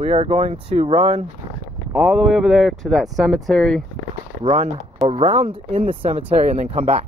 We are going to run all the way over there to that cemetery, run around in the cemetery, and then come back.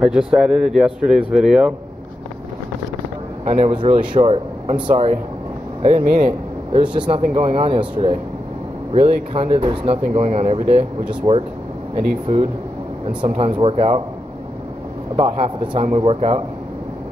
I just edited yesterday's video and it was really short. I'm sorry. I didn't mean it. There was just nothing going on yesterday. Really, kind of, there's nothing going on every day. We just work and eat food and sometimes work out. About half of the time we work out.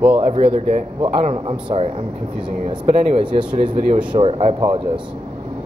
Well, every other day. Well, I don't know. I'm sorry. I'm confusing you guys. But, anyways, yesterday's video was short. I apologize.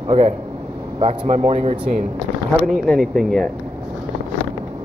Okay, back to my morning routine. I haven't eaten anything yet.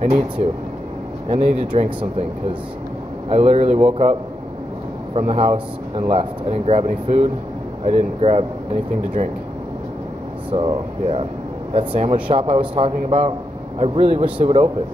I need to. I need to drink something because I literally woke up from the house and left. I didn't grab any food. I didn't grab anything to drink. So, yeah. That sandwich shop I was talking about, I really wish they would open.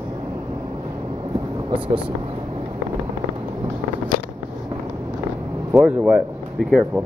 Let's go see. Floors are wet. Be careful.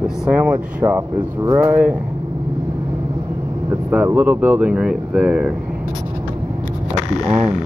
The sandwich shop is right. It's that little building right there at the end.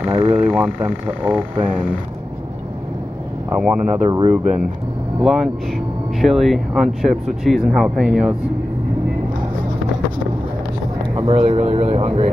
And I really want them to open. I want another Reuben. Lunch, chili on chips with cheese and jalapenos. I'm really, really, really hungry.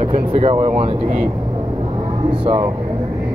I couldn't figure out what I wanted to eat. So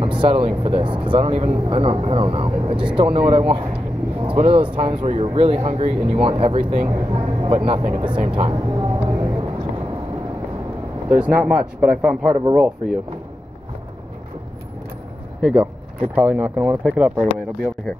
I'm settling for this because I don't even I don't I don't know. I just don't know what I want. It's one of those times where you're really hungry and you want everything but nothing at the same time. There's not much, but I found part of a roll for you. Here you go. You're probably not going to want to pick it up right away. It'll be over here.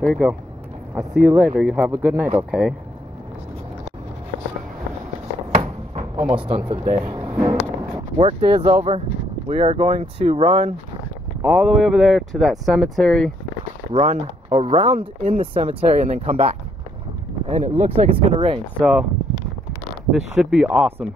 There you go. I'll see you later. You have a good night, okay? Almost done for the day. Work day is over. We are going to run all the way over there to that cemetery, run around in the cemetery, and then come back. And it looks like it's to rain, so this should be awesome.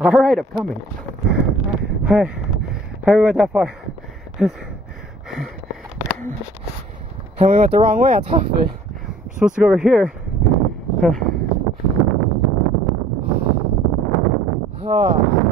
All right, I'm coming. Hey, we went that far. And we went the wrong way on top of it. We're supposed to go over here. All ah.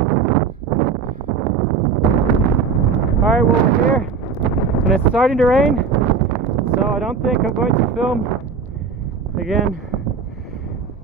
Right, well, we're here, and it's starting to rain, so I don't think I'm going to film again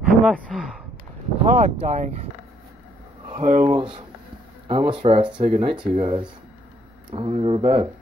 unless oh, I'm dying. I almost I almost forgot to say goodnight to you guys. I'm gonna go to bed.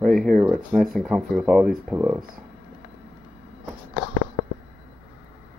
Right here where it's nice and comfy with all these pillows.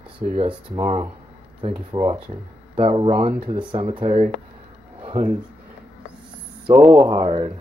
See you guys tomorrow. Thank you for watching. That run to the cemetery was so hard.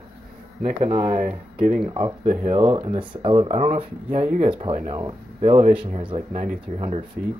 Nick and I getting up the hill and this ele- I don't know if yeah you guys probably know the elevation here is like 9,300 feet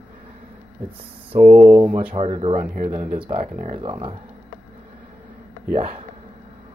it's so much harder to run here than it is back in Arizona. Yeah,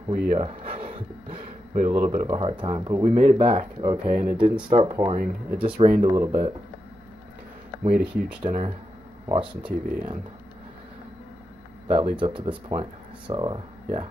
we uh, we had a little bit of a hard time, but we made it back, okay, and it didn't start pouring. It just rained a little bit. We ate a huge dinner, watched some TV, and that leads up to this point. So, uh, yeah,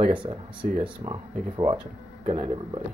like I said, I'll see you guys tomorrow. Thank you for watching. Good night, everybody.